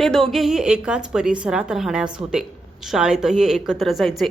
ते दोघेही एकाच परिसरात राहण्यास होते. शाळेतही एकत्र जायचे.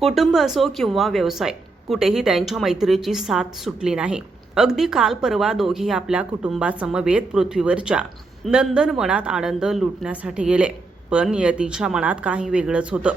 कुटुंब असो किंवा व्यवसाय कुठेही त्यांच्या मैत्रीची साथ सुटली नाही. अगदी काल परवा दोघेही आपल्या कुटुंबासमवेत पृथ्वीवरच्या नंदनवनात आनंद लुटण्यासाठी गेले. पण नियतीच्या मनात काही वेगळंच होतं.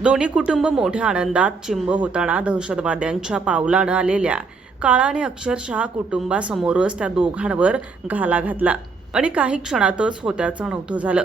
दोन्ही कुटुंब मोठ्या आनंदात चिंब होताना दहशतवाद्यांच्या पावलानं आलेल्या काळाने अक्षरशः कुटुंबासमोरच त्या दोघांवर घाला घातला. आणि काही क्षणातच होत्याचं नव्हतं झालं.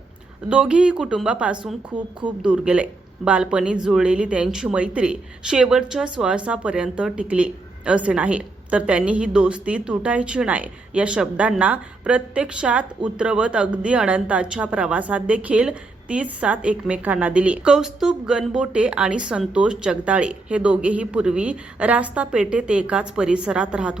दोघेही कुटुंबापासून खूप खूप दूर गेले. बालपणी जुळलेली त्यांची मैत्री शेवटच्या श्वासापर्यंत टिकली. असे नाही तर त्यांनी ही दोस्ती तुटायची नाही या शब्दांना प्रत्यक्षात उतरवत अगदी अनंताच्या प्रवासात देखील तीच साथ एकमेकांना दिली. कौस्तुभ गणबोटे आणि संतोष जगदाळे हे दोघेही पूर्वी रास्ता पेठेत एकाच परिसरात राहत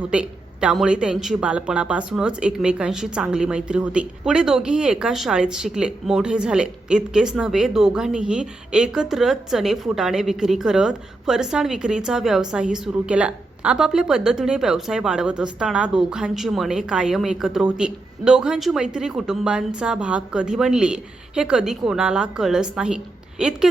होते. त्यामुळे त्यांची बालपणापासूनच एकमेकांशी चांगली मैत्री होती. पुढे दोघेही एकाच शाळेत शिकले. मोठे झाले. इतकेच नव्हे दोघांनीही एकत्र चणे फुटाणे विक्री करत फरसाण विक्रीचा व्यवसायही सुरू केला. आपापल्या पद्धतीने व्यवसाय वाढवत असताना दोघांची मने कायम एकत्र होती. दोघांची मैत्री कुटुंबांचा भाग कधी बनली हे कधी कोणाला कळच नाही. इतके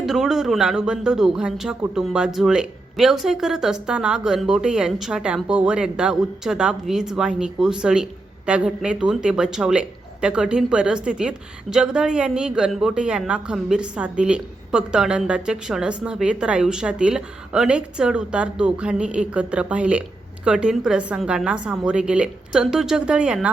दृढ ऋणानुबंध दोघांच्या कुटुंबात जुळले. व्यवसाय करत असताना गणबोटे यांच्या टेम्पोवर एकदा उच्च दाब वीज वाहिनी कोसळली. त्या घटनेतून ते बचावले. त्या कठीण परिस्थितीत जगदाळ यांनी गणबोटे यांना खंबीर साथ दिली. फक्त आनंदाचे क्षणच नव्हे तर आयुष्यातील अनेक चढ उतार दोघांनी एकत्र पाहिले. कठीण प्रसंगांना सामोरे गेले. संतोष जगदाळ यांना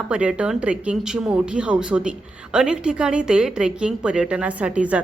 पर्यटन ट्रेकिंगची मोठी हौस होती. अनेक ठिकाणी ते ट्रेकिंग पर्यटनासाठी जात.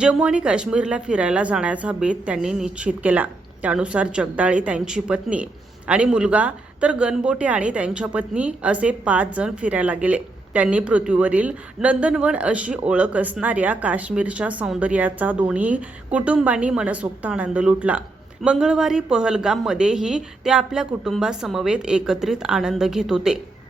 जम्मू आणि काश्मीरला फिरायला जाण्याचा बेत त्यांनी निश्चित केला. त्यानुसार जगदाळे त्यांची पत्नी आणि मुलगा तर गणबोटे आणि त्यांच्या पत्नी असे पाच जण फिरायला गेले. त्यांनी पृथ्वीवरील नंदनवन अशी ओळख असणाऱ्या काश्मीरच्या सौंदर्याचा दोन्ही कुटुंबांनी मनसोक्त आनंद लुटला. मंगळवारी पहलगाममध्येही ते आपल्या कुटुंबासमवेत एकत्रित आनंद घेत होते.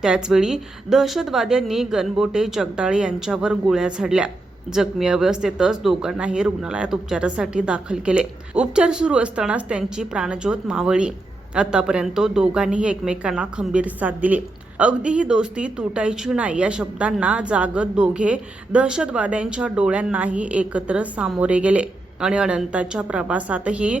त्याचवेळी दहशतवाद्यांनी गणबोटे जगदाळे यांच्यावर गोळ्या झाडल्या. जखमी अवस्थेतच दोघांनाही रुग्णालयात उपचारासाठी दाखल केले. उपचार सुरू असतानाच त्यांची प्राणज्योत मावळी आतापर्यंत दोघांनीही एकमेकांना खंबीर साथ दिली. अगदी ही दोस्ती तुटायची नाही या शब्दांना जागत दोघे दहशतवाद्यांच्या डोळ्यांनाही एकत्र सामोरे गेले आणि अनंताच्या प्रवासातही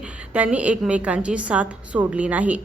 त्यांनी एकमेकांची साथ सोडली नाही.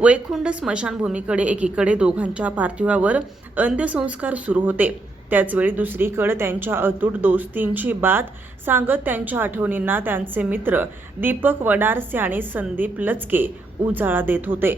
वैकुंठ स्मशानभूमीकडे एकीकडे दोघांच्या पार्थिवावर अंत्यसंस्कार सुरू होते. त्याचवेळी दुसरीकडे त्यांच्या अतूट दोस्तींची बात सांगत त्यांच्या आठवणींना त्यांचे मित्र दीपक वडारसे आणि संदीप लचके उजाळा देत होते.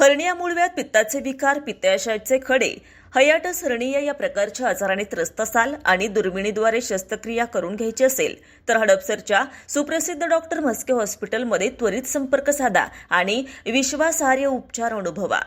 हर्निया मुळव्यात पित्ताचे विकार पित्ताशयाचे खडे हयाटस हर्निया या प्रकारच्या आजाराने त्रस्त असाल आणि दुर्बिणीद्वारे शस्त्रक्रिया करून घ्यायची असेल तर हडपसरच्या सुप्रसिद्ध डॉक्टर म्हस्के हॉस्पिटलमध्ये त्वरित संपर्क साधा आणि विश्वासार्ह उपचार अनुभवा.